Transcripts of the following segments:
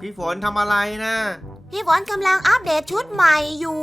พี่ฝนทำอะไรนะพี่ฝนกำลังอัปเดตชุดใหม่อยู่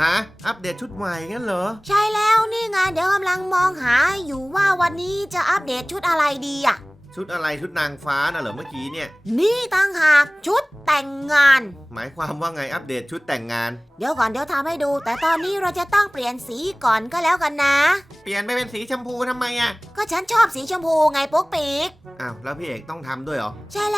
ฮะอัปเดตชุดใหม่งั้นเหรอ ใช่แล้วนี่ไงเดี๋ยวกำลังมองหาอยู่ว่าวันนี้จะอัปเดตชุดอะไรดีอะ ชุดอะไรชุดนางฟ้าน่ะเหรอเมื่อกี้เนี่ย นี่ตั้งหากชุดแต่งงาน หมายความว่าไงอัปเดตชุดแต่งงาน เดี๋ยวก่อนเดี๋ยวทำให้ดู แต่ตอนนี้เราจะต้องเปลี่ยนสีก่อนก็แล้วกันนะ เปลี่ยนไปเป็นสีชมพูทำไมอะก็ฉันชอบสีชมพูไงปุ๊กปิ๊กอ้าวแล้วพี่เอกต้องทำด้วยเหรอ ใช่แ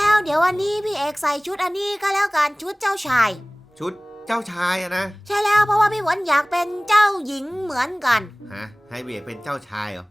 ล้วเดี๋ยววันนี้พี่เอกใส่ชุดอันนี้ก็แล้วกันชุดเจ้าชาย ชุดเจ้าชายอะนะใช่แล้วเพราะว่าพี่ฝนอยากเป็นเจ้าหญิงเหมือนกัน ฮะให้พี่เอกเป็นเจ้าชายเหรอ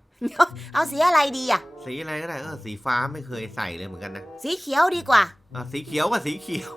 เอาสีอะไรดีอะ สีอะไรก็ได้เออสีฟ้าไม่เคยใส่เลยเหมือนกันนะสีเขียวดีกว่า อะสีเขียวกับสีเขียว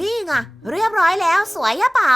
นี่ไงเรียบร้อยแล้วสวยอะเปล่า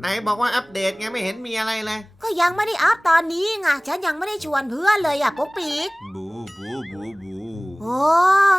ไหนบอกว่าอัปเดตไงไม่เห็นมีอะไรเลย ก็ยังไม่ได้อัพตอนนี้ไงฉันยังไม่ได้ชวนเพื่อนเลยอะปุ๊กปิ๊กบูบูบูบูโอ้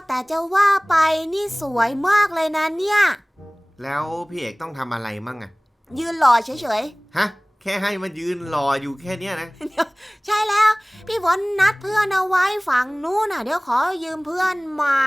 แต่จะว่าไปนี่สวยมากเลยนะเนี่ย แล้วพี่เอกต้องทำอะไรมั่งอะยืนหล่อเฉยฮะ แค่ให้มันยืนรออยู่แค่เนี้ยนะๆใช่แล้ว พี่ฝนนัดเพื่อนเอาไว้ฝั่งนู้นน่ะ เดี๋ยวขอยืมเพื่อนมา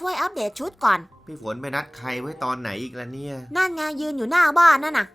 ช่วยอัปเดตชุดก่อน พี่ฝนไปนัดใครไว้ตอนไหนอีกล่ะเนี่ย นั่นไงยืนอยู่หน้าบ้านนั่นน่ะ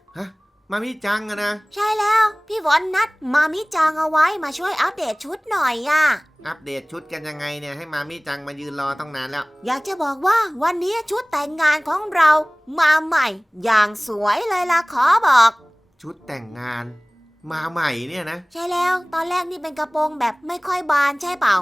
มาพี่จังอะนะ ใช่แล้ว พี่ฝนนัดมามิจังเอาไว้มาช่วยอัปเดตชุดหน่อยอะอัปเดตชุดกันยังไงเนี่ยให้มามี่จังมายืนรอต้องนานแล้ว อยากจะบอกว่าวันนี้ชุดแต่งงานของเรามาใหม่ อย่างสวยเลยล่ะขอบอก ชุดแต่งงาน มาใหม่เนี่ยนะ ใช่แล้ว ตอนแรกนี่เป็นกระโปรงแบบไม่ค่อยบานใช่เปล่า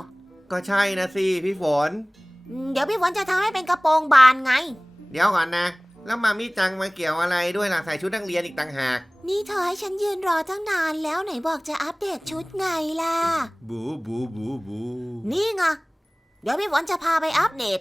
ก็ใช่นะสิพี่ฝน อืมเดี๋ยวพี่ฝนจะทำให้เป็นกระโปรงบานไง เดี๋ยวก่อนนะ แล้วมามี่จังมาเกี่ยวอะไรด้วยล่ะใส่ชุดนักเรียนอีกต่างหาก นี่เธอให้ฉันยืนรอตั้งนานแล้วไหนบอกจะอัปเดตชุดไงล่ะ บูบูบูบูนี่ไงเดี๋ยวพี่ฝนจะพาไปอัปเดต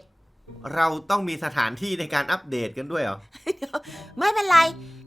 เราต้องมีสถานที่ในการอัปเดตกันด้วยเหรอ ไม่เป็นไร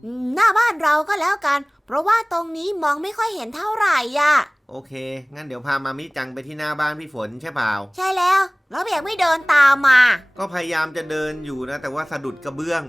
อืมหน้าบ้านเราก็แล้วกัน เพราะว่าตรงนี้มองไม่ค่อยเห็นเท่าไหร่อะโอเค งั้นเดี๋ยวพามามี่จังไปที่หน้าบ้านพี่ฝนใช่เปล่า ใช่แล้ว แล้วเบียกไม่เดินตามมา ก็พยายามจะเดินอยู่นะ แต่ว่าสะดุดกระเบื้อง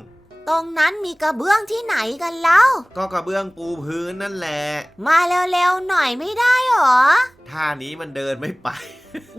ตรงนั้นมีกระเบื้องที่ไหนกันเล่าก็กระเบื้องปูพื้นนั่นแหละ มาเร็วๆหน่อยไม่ได้หรอ ท่านี้มันเดินไม่ไป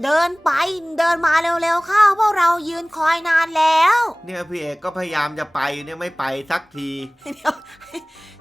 เดินไปเดินมาเร็วๆเข้าพวกเรายืนคอยนานแล้ว เนี่ยพี่เอกก็พยายามจะไปเนี่ยไม่ไปสักที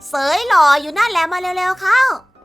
เสยหล่ออยู่นั่นแหละมาเร็วๆเข้า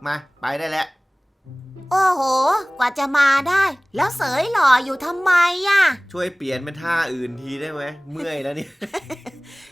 มาไปได้แล้ว โอ้โห กว่าจะมาได้ แล้วเสยหล่ออยู่ทำไมอะช่วยเปลี่ยนเป็นท่าอื่นทีได้ไหมเมื่อยแล้วเนี่ย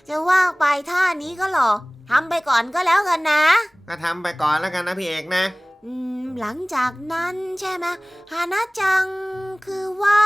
จะว่าไปท่านี้ก็หล่อทำไปก่อนก็แล้วกันนะ ก็ทำไปก่อนแล้วกันนะพี่เอกนะ อืม หลังจากนั้นใช่ไหมฮานาจัง คือว่า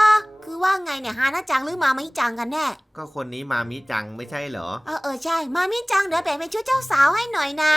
คือว่าไงเนี่ยฮานาจังหรือมามิจังกันแน่ ก็คนนี้มามิจังไม่ใช่เหรอ เออเออใช่ มามิจังเดี๋ยวเปลี่ยนเป็นชุดเจ้าสาวให้หน่อยนะ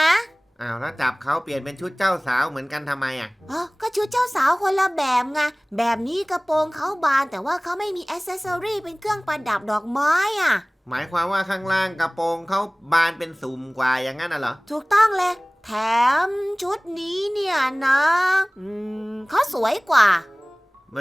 อ้าวแล้วจับเขาเปลี่ยนเป็นชุดเจ้าสาวเหมือนกันทำไมอะ อ๋อก็ชุดเจ้าสาวคนละแบบไง แบบนี้กระโปรงเขาบานแต่ว่าเขาไม่มีอ c เซสซอรี่เป็นเครื่องประดับดอกไม้อะ หมายความว่าข้างล่างกระโปรงเขาบานเป็นสุ่มกว่าอย่างนั้นน่ะเหรอ ถูกต้องเลย แถมชุดนี้เนี่ยนะอืมเขาสวยกว่า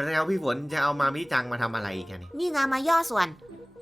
แล้วพี่ฝนจะเอามามิจังมาทำอะไรอีกันนี่นี่ไงมาย่อส่วน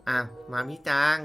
อ้าวมามิจัง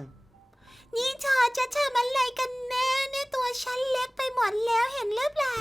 นี่เธอจะทำอะไรกันแน่เนี่ยตัวฉันเล็กไปหมดแล้วเห็นหรือเปล่า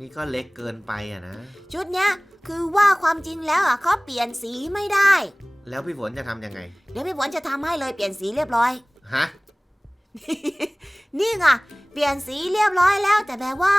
นี่ก็เล็กเกินไปอะนะ ชุดเนี้ยคือว่าความจริงแล้วอะเขาเปลี่ยนสีไม่ได้ แล้วพี่ฝนจะทำยังไง เดี๋ยวพี่ฝนจะทำให้เลยเปลี่ยนสีเรียบร้อย ฮะ นี่ไงเปลี่ยนสีเรียบร้อยแล้ว แต่แบบว่า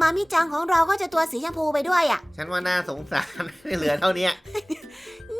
มามิจังของเราก็จะตัวสีชมพูไปด้วยอะ ฉันว่าน่าสงสาร เหลือเท่าเนี้ย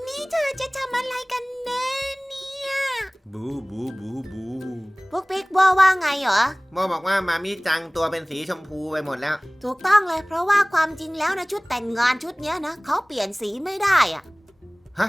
นี่เธอจะทำอะไรกันแน่เนี่ย บูบูบู บูพวกปิ๊กบอกว่าไงเหรอ โมบอกว่ามามิจังตัวเป็นสีชมพูไปหมดแล้ว ถูกต้องเลยเพราะว่าความจริงแล้วนะชุดแต่งงานชุดเนี้ยนะเขาเปลี่ยนสีไม่ได้อะฮะ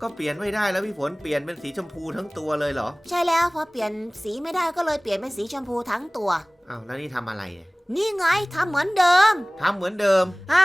ก็เปลี่ยนไม่ได้แล้วพี่ฝนเปลี่ยนเป็นสีชมพูทั้งตัวเลยเหรอใช่แล้วพอเปลี่ยนสีไม่ได้ก็เลยเปลี่ยนเป็นสีชมพูทั้งตัว อ้าวแล้วนี่ทำอะไรเนี่ยนี่ไงทำเหมือนเดิมทำเหมือนเดิม อ่า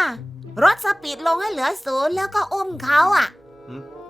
รถสปีดลงให้เหลือศูนย์แล้วก็อุ้มเขาอะหึ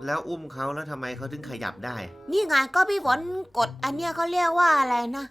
แล้วอุ้มเขาแล้วทำไมเขาถึงขยับได้ นี่ไงก็พี่ฝนกด อันเนี้ยเขาเรียกว่าอะไรนะ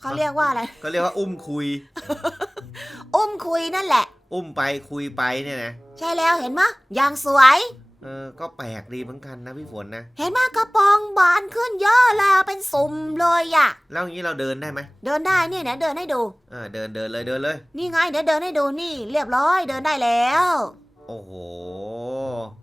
เขาเรียกว่าอะไร ก็เรียกว่าอุ้มคุย อุ้มคุยนั่นแหละ อุ้มไปคุยไปเนี่ยนะ ใช่แล้วเห็นมะอย่างสวย เออ ก็แปลกดีเหมือนกันนะพี่ฝนนะ เห็นมะกระโปรงบานขึ้นเยอะแล้วเป็นสุ่มเลยอะแล้วอย่างนี้เราเดินได้ไหมเดินได้เนี่ยเดี๋ยวเดินให้ดู เออเดินเดินเลยเดินเลย นี่ไงเดี๋ยวเดินให้ดูนี่ เรียบร้อยเดินได้แล้ว โอ้โห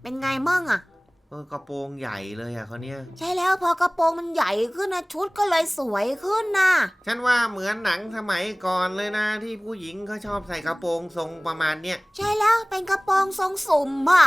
เป็นไงมั่งอะเออกระโปรงใหญ่เลยอะเขาเนี้ย ใช่แล้วพอกระโปรงมันใหญ่ขึ้นนะชุดก็เลยสวยขึ้นนะฉันว่าเหมือนหนังสมัยก่อนเลยนะ ที่ผู้หญิงเขาชอบใส่กระโปรงทรงประมาณเนี้ยใช่แล้วเป็นกระโปรงทรงสุ่มอะ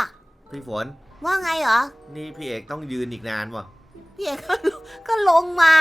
พี่ฝน ว่าไงเหรอนี่พี่เอกต้องยืนอีกนานวะพี่เอกก็ลงก็ลงมา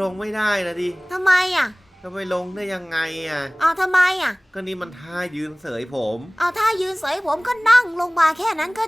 ลงไม่ได้นะดิทำไมอะจะไปลงได้ยังไงอะเอาทำไมอะก็นี่มันท่ายืนเสยผม เอาถ้ายืนเสยผมก็นั่งลงมาแค่นั้นก็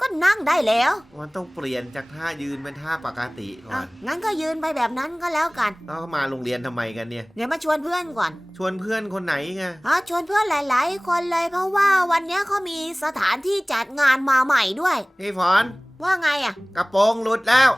ก็นั่งได้แล้วมันต้องเปลี่ยนจากท่ายืนเป็นท่าปกติก่ออะนงั้นก็ยืนไปแบบนั้นก็แล้วกัน แล้วเขามาโรงเรียนทำไมกันเนี่ย เดี๋ยวมาชวนเพื่อนก่อนชวนเพื่อนคนไหนไงอ๋อชวนเพื่อนหลาย ๆ คนเลยเพราะว่าวันเนี้ยเขามีสถานที่จัดงานมาใหม่ด้วย พี่ฝนว่าไงอะ กระโปรงหลุดแล้ว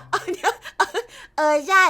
เออใช่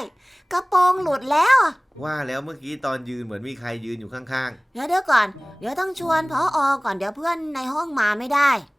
กระโปรงหลุดแล้วอะว่าแล้วเมื่อกี้ตอนยืนเหมือนมีใครยืนอยู่ข้างเดี๋ยวเดี๋ยวก่อน เดี๋ยวต้องชวนพออก่อนเดี๋ยวเพื่อนในห้องมาไม่ได้ๆ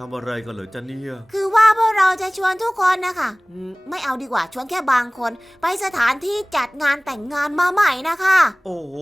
ทำอะไรกันเหรอจ๊ะเนี่ยคือว่าพวกเราจะชวนทุกคนนะคะอืมไม่เอาดีกว่าชวนแค่บางคน ไปสถานที่จัดงานแต่งงานมาใหม่นะคะ โอ้โห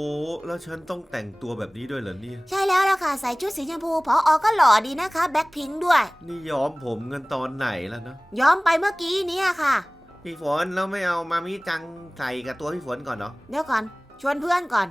แล้วฉันต้องแต่งตัวแบบนี้ด้วยเหรอเนี่ย ใช่แล้วล่ะค่ะใส่ชุดสีชมพูพออก็หล่อดีนะคะ แบ็คพิงด้วย นี่ย้อมผมกันตอนไหนแล้วนะ ย้อมไปเมื่อกี้เนี้ค่ะ พี่ฝนแล้วไม่เอามามิจังใส่กับตัวพี่ฝนก่อนเหรอเดี๋ยวก่อน ชวนเพื่อนก่อน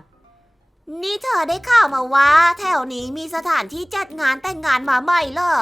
นี่เธอได้ข่าวมาว่า แถวนี้มีสถานที่จัดงานแต่งงานมาใหม่เหรอ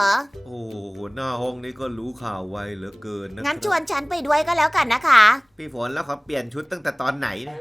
โอ้โหหัวหน้าห้องนี้ก็รู้ข่าวไวเหลือเกินนะงั้นครับชวนฉันไปด้วยก็แล้วกันนะคะ พี่ฝนแล้วเขาเปลี่ยนชุดตั้งแต่ตอนไหนเนี่ย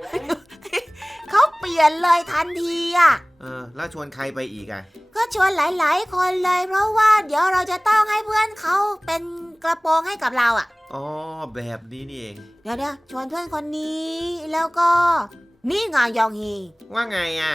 เขาเปลี่ยนเลยทันทีอะ เออ แล้วชวนใครไปอีกอะก็ชวนหลาย ๆ คนเลย เพราะว่าเดี๋ยวเราจะต้องให้เพื่อนเขาเป็นกระโปรงให้กับเราอะ อ๋อ แบบนี้นี่เอง เดี๋ยวเดี๋ยวชวนเพื่อนคนนี้แล้วก็ นี่ไงยองฮีว่าไงอะ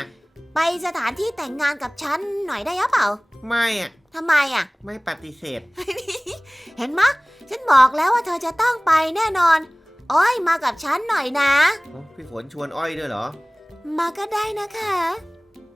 ไปสถานที่แต่งงานกับฉันหน่อยได้หรือเปล่าไม่อะทำไมอะ ไม่ปฏิเสธ เห็นมะ ฉันบอกแล้วว่าเธอจะต้องไปแน่นอนโอ้ยมากับฉันหน่อยนะอ๋อพี่ฝนชวนอ้อยด้วยเหรอ มาก็ได้นะคะ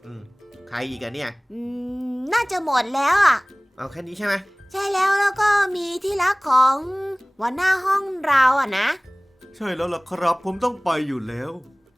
อืมใครอีกอะเนี่ย อืมน่าจะหมดแล้วอะ เอาแค่นี้ใช่ไหมใช่แล้วแล้วก็มีที่รักของหัวหน้าห้องเราอะนะ ใช่แล้วล่ะครับ ผมต้องไปอยู่แล้ว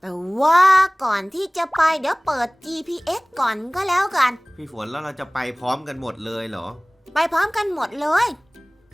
แต่ว่าก่อนที่จะไปเดี๋ยวเปิด GPS ก่อนก็แล้วกัน พี่ฝนแล้วเราจะไปพร้อมกันหมดเลยเหรอ ไปพร้อมกันหมดเลย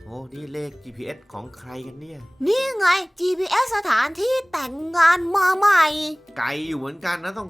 โอ้นี่เลข GPS ของใครกันเนี่ย นี่ไง GPS สถานที่แต่งงานมาใหม่ ไกลอยู่เหมือนกันนะต้อง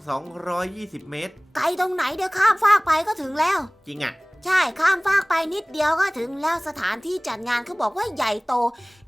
220 เมตร ไกลตรงไหนเดี๋ยวข้ามฟากไปก็ถึงแล้ว จริงอะ ใช่ข้ามฟากไปนิดเดียวก็ถึงแล้วสถานที่จัดงานเขาบอกว่าใหญ่โต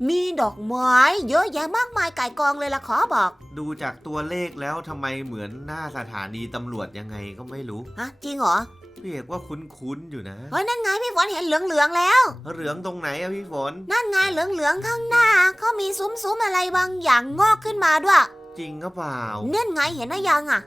มีดอกไม้เยอะแยะมากมายไก่กองเลยละขอบอก ดูจากตัวเลขแล้วทำไมเหมือนหน้าสถานีตำรวจยังไงก็ไม่รู้ ฮะจริงเหรอพี่เอกว่าคุ้นๆอยู่นะ เฮ้ยนั่นไงพี่ฝนเห็นเหลืองๆแล้ว เหลืองตรงไหนอะพี่ฝน นั่นไงเหลืองๆข้างหน้าเขามีซุ้มๆอะไรบางอย่างงอกขึ้นมาด้วยจริงก็เปล่า นั่นไงเห็นหรือยังอะ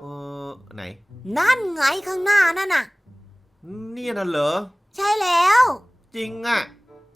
เออไหน นั่นไงข้างหน้านั่นน่ะ นี่น่ะเหรอ ใช่แล้ว จริงอะ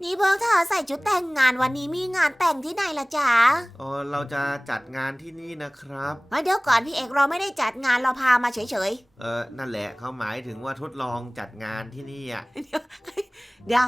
นี่พวกเธอใส่ชุดแต่งงานวันนี้มีงานแต่งที่ไหนล่ะจ๊ะเออเราจะจัดงานที่นี่นะครับ เฮ้ยเดี๋ยวก่อนพี่เอกเราไม่ได้จัดงานเราพามาเฉยเออนั่นแหละเขาหมายถึงว่าทดลองจัดงานที่นี่อะๆ เดี๋ยว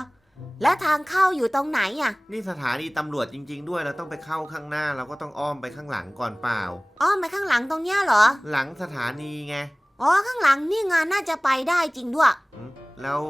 แล้วทางเข้าอยู่ตรงไหนอะ นี่สถานีตำรวจจริง ๆ ด้วยเราต้องไปเข้าข้างหน้า เราก็ต้องอ้อมไปข้างหลังก่อนเปล่า อ้อมไปข้างหลังตรงเนี้ยเหรอ หลังสถานีไง อ๋อข้างหลังนี่งานน่าจะไปได้จริงด้วยอืมแล้ว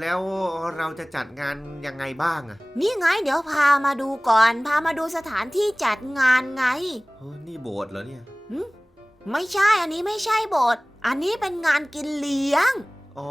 แล้วเราจะจัดงานยังไงบ้างอะนี่ไงเดี๋ยวพามาดูก่อน พามาดูสถานที่จัดงานไง เฮ้ยนี่โบสถ์เหรอเนี่ย ไม่ใช่อันนี้ไม่ใช่โบสถ์อันนี้เป็นงานกินเลี้ยง อ๋อ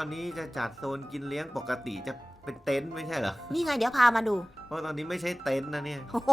อันนี้จะจัดโซนกินเลี้ยงปกติจะเป็นเต็นท์ไม่ใช่เหรอ นี่ไงเดี๋ยวพามาดูเพราะตอนนี้ไม่ใช่เต็นท์นะเนี่ย โอ้โห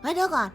เฮ้ยเดี๋ยวก่อน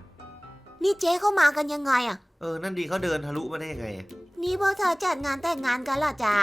นี่เจ๊เข้ามากันยังไงอะ เออ นั่นดีเขาเดินทะลุมาได้ยังไงอะนี่พวกเธอจัดงานแต่งงานกันเหรอจ๊ะ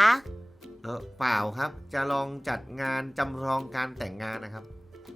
เออเปล่าครับ จะลองจัดงานจำลองการแต่งงานนะครับ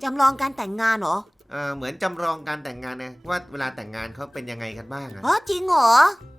จำลองการแต่งงานเหรอเออเหมือนจำลองการแต่งงานนะว่าเวลาแต่งงานเขาเป็นยังไงกันบ้างอะอ๋อจริงเหรอ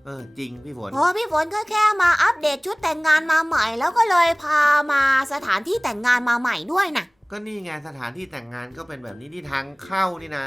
เออจริงพี่ฝน โอ้พี่ฝนก็แค่มาอัปเดตชุดแต่งงานมาใหม่ แล้วก็เลยพามาสถานที่แต่งงานมาใหม่ด้วยนะ ก็นี่ไงสถานที่แต่งงานก็เป็นแบบนี้ที่ทางเข้านี่นะ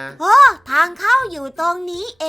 ทางเข้าอยู่ตรงนี้เอ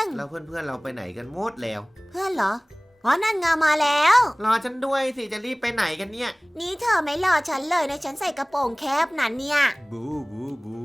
ง แล้วเพื่อนๆเราไปไหนกันหมดแล้ว เพื่อนเหรออ๋อนั่นไงมาแล้ว รอฉันด้วยสิจะรีบไปไหนกันเนี่ย นี่เธอไม่รอฉันเลยนะฉันใส่กระโปรงแคบนั่นเนี่ยบูบูบู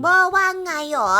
เบอร์ว่าไงหรอ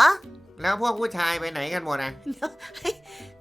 แล้วพวกผู้ชายไปไหนกันหมดนะ เ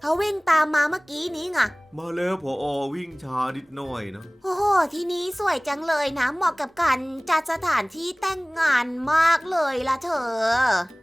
ขาวิ่งตามมาเมื่อกี้นี้ไงมาแล้วพออวิ่งช้านิดหน่อยนะ โอ้โห ที่นี้สวยจังเลยนะ เหมาะกับการจัดสถานที่แต่งงานมากเลยล่ะเธอ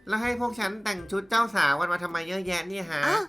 แล้วให้พวกฉันแต่งชุดเจ้าสาวกันมาทำไมเยอะแยะเนี่ยฮะ อ้าว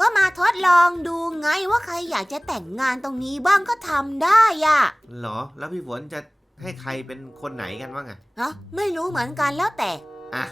ก็มาทดลองดูไงว่าใครอยากจะแต่งงานตรงนี้บ้างก็ทำได้อะเหรอ แล้วพี่ฝนจะให้ใครเป็นคนไหนกันบ้างอะเนาะไม่รู้เหมือนกันแล้วแต่ อ้าว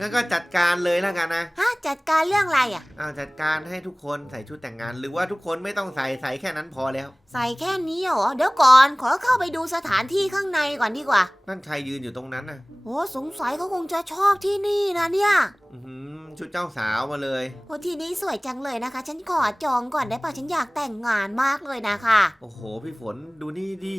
งั้นก็จัดการเลยแล้วกันนะฮะจัดการเรื่องอะไรอะเอาจัดการให้ทุกคนใส่ชุดแต่งงาน หรือว่าทุกคนไม่ต้องใส่ใส่แค่นั้นพอแล้ว ใส่แค่นี้เหรอเดี๋ยวก่อนขอเข้าไปดูสถานที่ข้างในก่อนดีกว่านั่นใครยืนอยู่ตรงนั้นน่ะโอ้สงสัยเขาคงจะชอบที่นี่นะเนี่ยอื้อหือชุดเจ้าสาวมาเลย โอ้ที่นี้สวยจังเลยนะคะ ฉันขอจองก่อนได้ป่ะฉันอยากแต่งงานมากเลยนะคะโอ้โห พี่ฝนดูนี่ดิ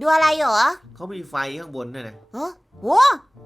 ดูอะไรเหรอเขามีไฟข้างบนด้วยนะเออ โอ้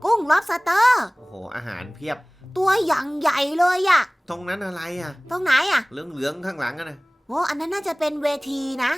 กุ้งล็อบสเตอร์ โอ้โห อาหารเพียบ ตัวอย่างใหญ่เลยอะตรงนั้นอะไรอะ ตรงไหนอะเหลืองเหลืองๆข้างหลังกันนะโอ้อันนั้นน่าจะเป็นเวทีนะ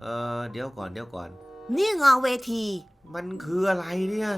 เออเดี๋ยวก่อนเดี๋ยวก่อน นี่ไงเวที มันคืออะไรเนี่ย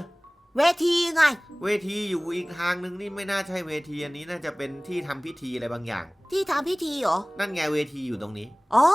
เวทีไง เวทีอยู่อีกทางหนึ่งนี่ไม่น่าใช่เวทีอันนี้น่าจะเป็นที่ทำพิธีอะไรบางอย่าง ที่ทำพิธีเหรอ นั่นไงเวทีอยู่ตรงนี้ อ๋อ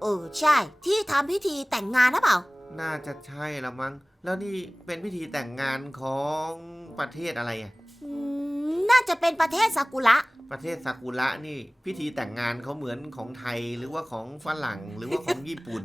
เออใช่ ที่ทำพิธีแต่งงานหรือเปล่า น่าจะใช่ละมั้ง แล้วนี่เป็นพิธีแต่งงานของประเทศอะไรอะอืมน่าจะเป็นประเทศซากุระ ประเทศซากุระนี่ พิธีแต่งงานเขาเหมือนของไทยหรือว่าของฝรั่งหรือว่าของญี่ปุ่น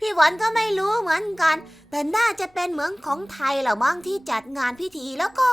พี่หวันก็ไม่รู้เหมือนกัน แต่น่าจะเป็นเหมือนของไทยแหละมั้งที่จัดงานพิธีแล้วก็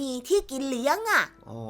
มีที่กินเลี้ยงอะ่ะ อ๋อ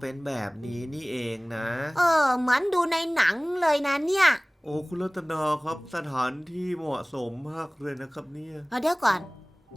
เป็นแบบนี้นี่เองนะ เออ เหมือนดูในหนังเลยนะเนี่ย โอ้คุณรัตนาครับสถานที่เหมาะสมมากเลยนะครับเนี่ย เอาเดี๋ยวก่อน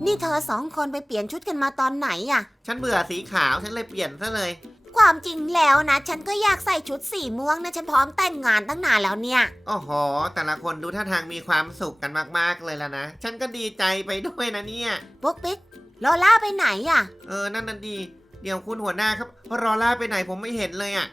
นี่เธอสองคนไปเปลี่ยนชุดกันมาตอนไหนอะ่ะฉันเบื่อสีขาวฉันเลยเปลี่ยนซะเลย ความจริงแล้วนะ ฉันก็อยากใส่ชุดสีม่วงนะฉันพร้อมแต่งงานตั้งนานแล้วเนี่ย โอ้โห แต่ละคนดูท่าทางมีความสุขกันมากๆเลยแล้วนะ ฉันก็ดีใจไปด้วยนะเนี่ย ปุ๊กปิ๊กลอล่าไปไหนอะ่ะเออ นั่นนั่นดี เดี๋ยวคุณหัวหน้าครับ รอล่าไปไหนผมไม่เห็นเลยอะ่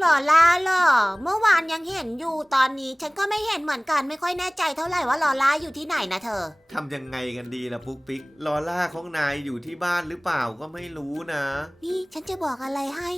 ะลอล่าเหรอเมื่อวานยังเห็นอยู่ตอนนี้ ฉันก็ไม่เห็นเหมือนกันไม่ค่อยแน่ใจเท่าไหร่ว่าลอล่าอยู่ที่ไหนนะเธอ ทำยังไงกันดีล่ะปุ๊กปิ๊กลอล่าของนายอยู่ที่บ้านหรือเปล่าก็ไม่รู้นะ นี่ฉันจะบอกอะไรให้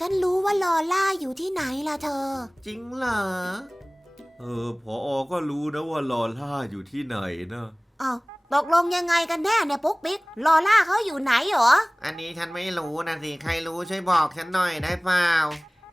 ฉันรู้ว่าลอล่าอยู่ที่ไหนล่ะเธอ จริงเหรอ เออพออก็รู้นะว่าลอล่าอยู่ที่ไหนนะอ้าวตกลงยังไงกันแน่เนี่ยปุ๊กปิ๊กลอล่าเขาอยู่ไหนเหรอ อันนี้ฉันไม่รู้นะสิ ใครรู้ช่วยบอกฉันหน่อยได้เปล่า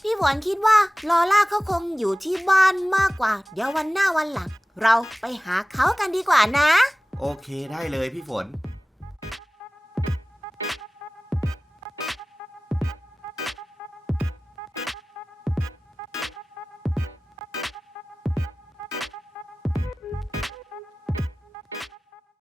พี่ฝนคิดว่าลอล่าเขาคงอยู่ที่บ้านมากกว่า เดี๋ยววันหน้าวันหลัง เราไปหาเขากันดีกว่านะ โอเคได้เลยพี่ฝน